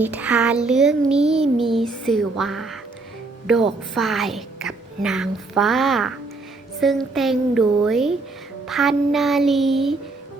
นิทานเรื่องนี้มีชื่อว่าดอกฝ้ายกับนางฟ้า ซึ่งแต่งโดย พันนาลี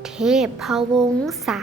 เทพพวงศา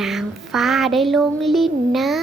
นางฟ้าได้ลงลิ้นน้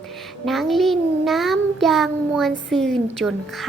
ำ นางลิ้นน้ำอย่างมวนซืนจนค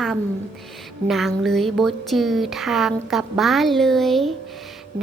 ำ นางเลยบดจือทางกลับบ้านเลย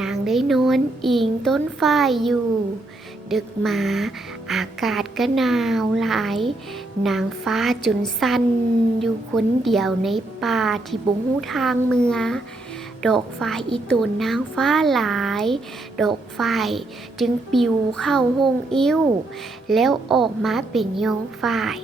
นางได้นอนอิงต้นฝ้ายอยู่ ดึกมา อากาศก็หนาวหลาย นางฟ้าจุนสั่นอยู่คนเดียวในป่าที่บงหูทางเมือดอกฝ้ายอีตนนางฟ้าหลาย ดอกฝ้ายจึงปิวเข้าหงอิ้ว แล้วออกมาเป็นยองฝ้าย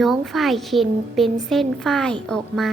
ยองฝ้ายเข็นเป็นเส้นฝ้ายออกมา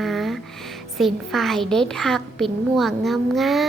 เส้นฝ้ายได้ทักเป็นหมวกงา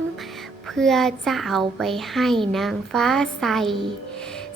มๆ พื่อจะเอาไปให้นางฟ้าใส่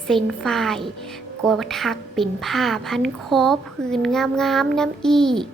เส้นฝ้ายก็ทักเป็นผ้าพันคอพื้นงามๆน้ำอีก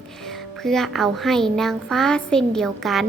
เพื่อเอาให้นางฟ้าเส้นเดียวกัน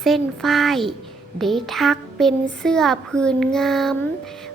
เส้นฝ้ายได้ทักเป็นเสื้อพื้นงาม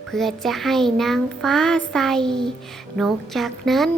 เพื่อจะให้นางฟ้าใส่ นอกจากนั้น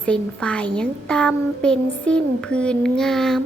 เส้นฝ้ายยังตำเป็นสิ้นพื้นงาม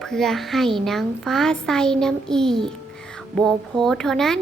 เพื่อให้นางฟ้าใส่น้ำอีก โบโพเท่านั้น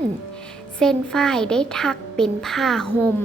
เส้นฝ้ายได้ทักเป็นผ้าห่ม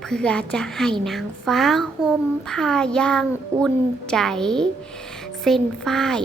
เพื่อจะให้นางฟ้าห่มผ้าย่างอุ่นใจ เส้นฝ้าย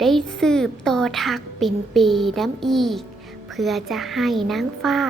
ได้สืบต่อทักเป็นปีน้ำอีก เพื่อจะให้นางฟ้า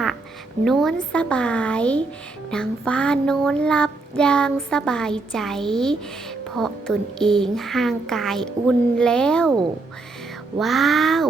โนอนสบาย นางฟ้านอนหลับอย่างสบายใจ เพราะตนเองห่างกายอุ่นแล้ว ว้าว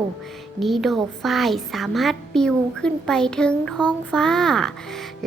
นี่ดอกฝ้ายสามารถปิวขึ้นไปถึงท้องฟ้า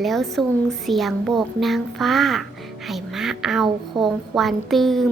แล้วส่งเสียงโบกนางฟ้า ให้มาเอาของขวัญตืม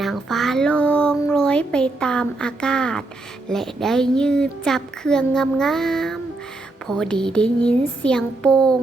นางฟ้าลงลอยไปตามอากาศ และได้ยืดจับเครื่องงามๆพอดีได้ยินเสียงโป่ง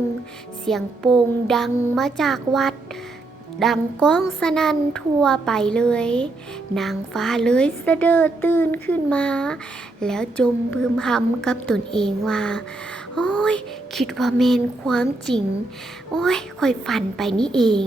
เสียงโป่งดังมาจากวัด ดังก้องสนั่นทั่วไปเลย นางฟ้าเลยสะเดอตื่นขึ้นมา แล้วจมพึมพำกับตนเองว่า โอ้ย คิดว่าเมนความจริง โอ้ยค่อยฝันไปนี่เอง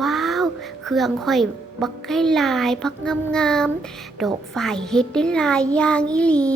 ว้าว เครื่องค่อยบักให้ลายพักงามๆ ดอกฝ่ายเฮ็ดได้ลายอย่างอีหลี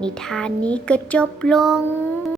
นิทานนี้ก็จบลง